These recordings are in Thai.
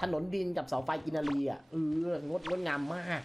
ถนนดินกับเสาไฟกินารีอะเอองดงดงามมาก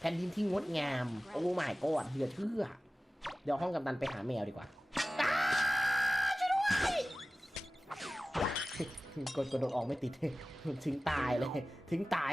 แผ่นดินที่งดงาม โอ้ไม่กอดเหลือเชื่อ เดี๋ยวห้องกำนันไปหาแมวดีกว่าช่วยกดกระโดดออกไม่ติดทิ้งตายเลยทิ้งตาย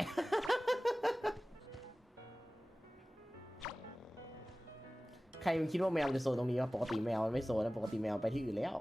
ใครมันคิดว่าแมวจะโซนตรงนี้วะปกติแมวมันไม่โซนนะปกติแมวไปที่อื่นแล้ว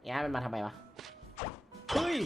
ไอ้อาร์ตมันมาทำไมวะ เฮ้ย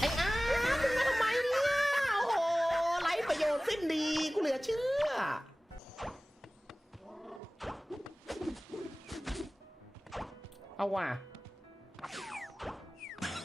ไอ้อาร์ตมึงมาทำไมเนี่ย โอ้โหไร้ประโยชน์สิ้นดีกูเหลือเชื่อ เอาว่ะ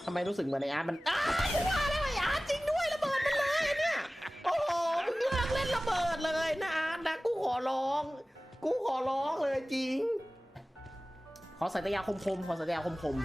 ทำไมรู้สึกเหมือนไออาร์ตมันอ้ายอย่าว่าแล้วไอ้อาร์ตจริงด้วยระเบิดมันเลยเนี่ย โอ้โหมึงเลิกเล่นระเบิดเลยนะอาร์ตนะกูขอร้อง กูขอร้องเลยจริง ขอสายตายาคมๆขอสายตายาคม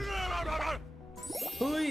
ๆเฮ้ย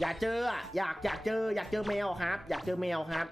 อยากเจออะอยากอยากเจอ อยากเจอแมวครับ อยากเจอแมวครับ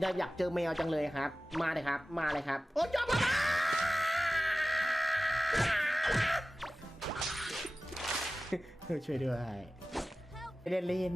อยากอยากเจอแมวจังเลยครับ มาเลยครับ มาเลยครับ โอ้ยจอมมาช่วยด้วยไม่ได้เล่น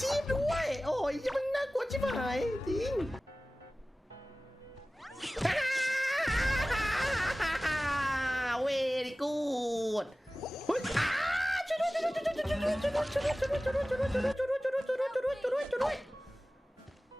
ชีพด้วย โอ้ยมันน่ากลัวชิบหายจริงเวดีกูด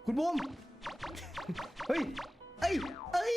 คุณบุ้มเฮ้ย เอ้ย เอ้ย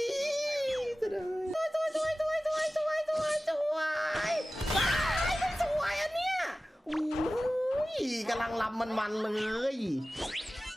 กำลังลำมันมันๆเลย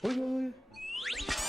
เฮ้ย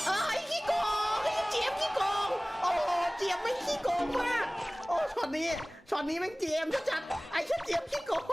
เอ้ยขี้โกงไอ้เจี๊ยบขี้โกงโอ้โหเจี๊ยบไม่งขี้โกงมากโอ้ช็อตนี้ช็อตนี้แม่งเจียมชัดๆไอ้ชัดเจียมขี้โกง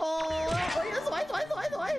โอ้ยเฮ้ยสวยสวยสวยสวย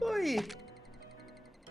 เฮ้ย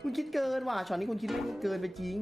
คุณคิดเกินว่ะช็อตนี้คุณคิดไม่เกินไปจริง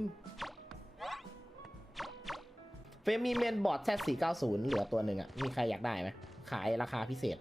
เฟรมมีเมนบอร์ดแซสี่เก้าศูนย์เหลือตัวหนึ่งอะ มีใครอยากได้ไหมขายราคาพิเศษ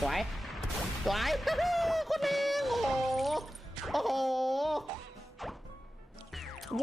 สวยสวยคนเองโอ้โหโอ้โห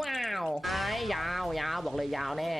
ว้าวไอ้ยาวยาวบอกเลยยาวแน่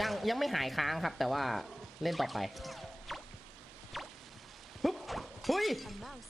ยังยังไม่หายค้างครับ แต่ว่าเล่นต่อไปฮึบเฮ้ย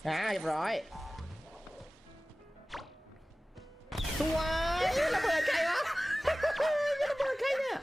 อ่าเรียบร้อยสวยระเบิดใครวะระเบิดใครเนี่ย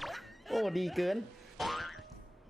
โอ้ดีเกิน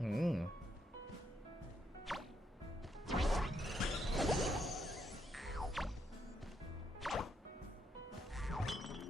อืม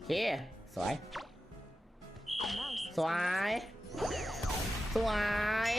เค สวย สวย สวย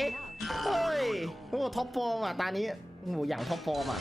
เฮ้ย โอ้ท็อปฟอร์มอะ ตานี้โอ้อย่างท็อปฟอร์มอะ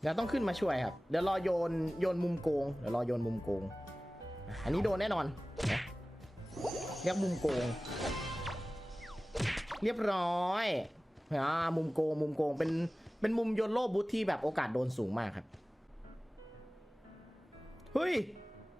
เดี๋ยวต้องขึ้นมาช่วยครับ เดี๋ยวรอโยนโยนมุมโกง เดี๋ยวรอโยนมุมโกง อันนี้โดนแน่นอน เรียกมุมโกง เรียบร้อยอ่ามุมโกง มุมโกง เป็น เป็นมุมโยนโลบุตที่แบบโอกาสโดนสูงมากครับ เฮ้ย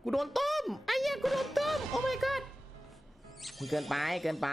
กูโดนต้ม ไอ้เหี้ยกูโดนต้ม โอ้ my god มันเกินไป เกินไป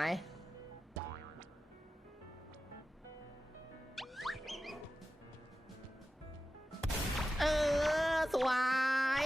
เออ สวย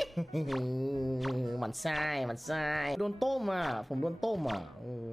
มันไส้มันไส้โดนต้มอะ ผมโดนต้มอะเออ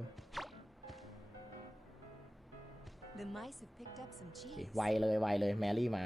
The mice have picked up some โอเค cheese. ไวเลยไวเลย แมรี่มา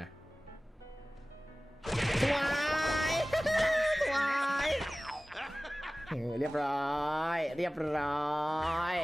เออเรียบร้อย เรียบร้อย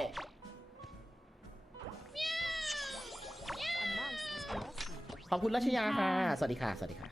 A mouse has been rescued. ขอบคุณรัชยาค่ะ สวัสดีค่ะ สวัสดีค่ะ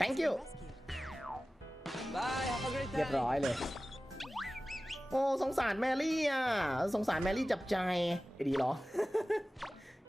thank you Rescued. Bye, have a great เรียบ time. ร้อยเลย โอ้สงสารแมรี่อะ สงสารแมรี่จับใจไอ้ดีเหรอ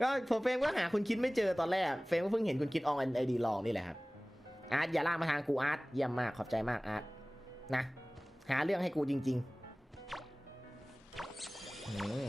ก็ผมเฟรมก็หาคุณคิดไม่เจอตอนแรก เฟรมก็เพิ่งเห็นคุณคิดออนไอดีลองนี่แหละครับ อาร์ตอย่าลากมาทางกูอาร์ตเยี่ยมมาก ขอบใจมากอาร์ตนะ หาเรื่องให้กูจริงๆอืม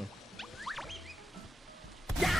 ยา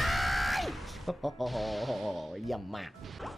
ยโอ้โหเยี่ยมมาก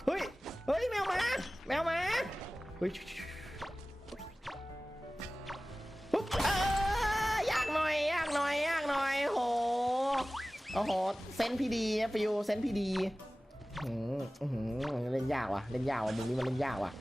เฮ้ย เฮ้ย แมวมา แมวมา เฮ้ยปุ๊บเออยากหน่อย ยากหน่อย ยากหน่อยโอ้โหโอ้โห เซนพี่ดีนะฟิวเซนพี่ดีอื้อหืออื้อหือเล่นยากว่ะ เล่นยากว่ะมุมนี้มันเล่นยากว่ะ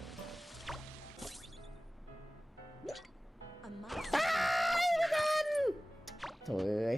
เอ้ย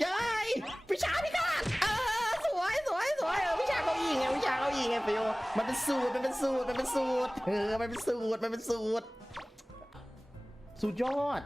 เย้ยวิชาพิฆาตเออสวยสวยสวยเออวิชาเก้าอี้ไงวิชาเก้าอี้ไงฟิวมันเป็นสูตรมันเป็นสูตรมันเป็นสูตรเออมันเป็นสูตรมันเป็นสูตรสุดยอด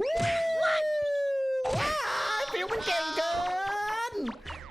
วู้ว้ายฟิวมันเก่งเกิน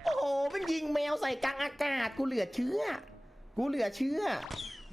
โอ้โห มันยิงแมวใส่กลางอากาศกูเหลือเชื่อ กูเหลือเชื่อ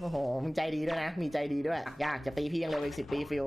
โอ้โห มึงใจดีด้วยนะ มีใจดีด้วย ยากจะตีพี่ยังเร็วอีกสิบปีฟิล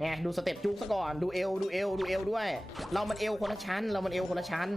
ไงดูสเต็ปจุกซะก่อน ดูเอว ดูเอว ดูเอวด้วย เรามันเอวคนละชั้น เรามันเอวคนละชั้น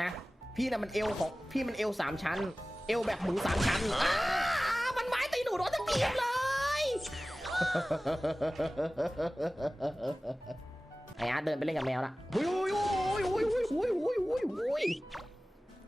นะ พี่นะมันเอวของ พี่มันเอวสามชั้น เอวแบบหมูสามชั้นมันไม้ตีหนูโดนตะเกียบเลยไอ้อาร์เดินไปเล่นกับแมวละ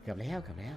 เกือบแล้ว เกือบแล้ว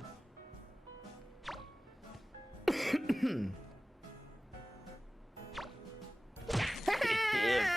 Yeah,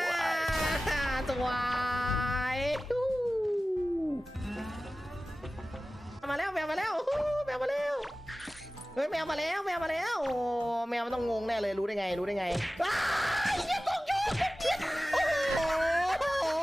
boy. สวมาแล้วแมวมาแล้วแมวมาแล้วเฮ้ยแมวมาแล้วแมวมาแล้วโอ้แมวมันต้องงงแน่เลยรู้ได้ไง รู้ได้ไงอ้ายเหี้ยตกยู่เหี้ยโอ้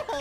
โห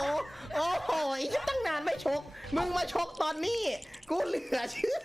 โอ้โหอีกตั้งนานไม่ชก มึงมาชกตอนนี้ กูเหลือเชื่อ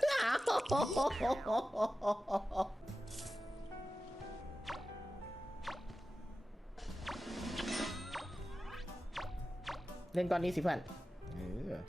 เล่นก้อนนี้สิเพื่อนเออ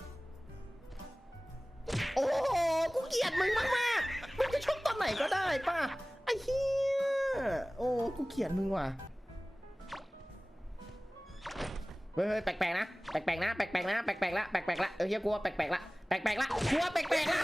โอ้โหกูเกลียดมึงมากๆมึงจะชกตอนไหนก็ได้ป่ะไอ้เหี้ยโอ้กูเกลียดมึงว่ะเฮ้ยเฮ้ยแปลกๆนะแปลกๆนะแปลกๆนะแปลกๆละแปลกๆละเออเฮียกูว่าแปลกๆละแปลกๆละกูว่าแปลกๆละ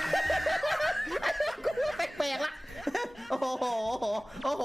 กูว่าแปลกๆละโอ้โหโอ้โห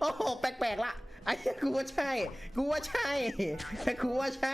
โอ้โหแปลกๆละ ไอ้กูว่าใช่ กูว่าใช่กูว่าใช่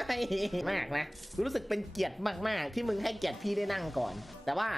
มากนะกูรู้สึกเป็นเกียรติมากๆ ที่มึงให้เกียรติพี่ได้นั่งก่อน แต่ว่า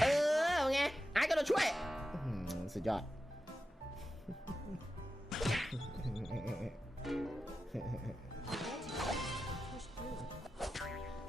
เออไงไอ้ก็เราช่วยสุดยอด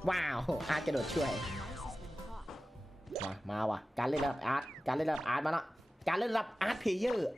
ว้าว อาร์ตกระโดดช่วย มา มาว่ะ การเล่นระดับอาร์ต การเล่นระดับอาร์ตมาละการเล่นระดับอาร์ตเพลเยอร์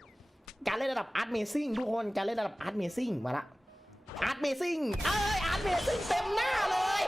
การเล่นระดับอาร์ตเมซิ่งทุกคนการเล่นระดับอาร์ตเมซิ่งมาละอาร์ตเมซิ่งเอ้ยอาร์ตเมซิ่งเต็มหน้าเลย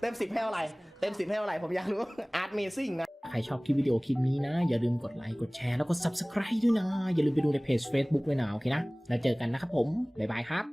เต็มสิบให้เท่าไหร่เต็มสิบให้เท่าไหร่ผมอยากรู้อาร์ตเมซิ่งนะใครชอบคลิปวิดีโอคลิปนี้นะ อย่าลืมกดไลค์กดแชร์แล้วก็ Subscribe ด้วยนะ อย่าลืมไปดูในเพจ Facebook ด้วยนะโอเคนะ แล้วเจอกันนะครับผม บ๊ายบายครับ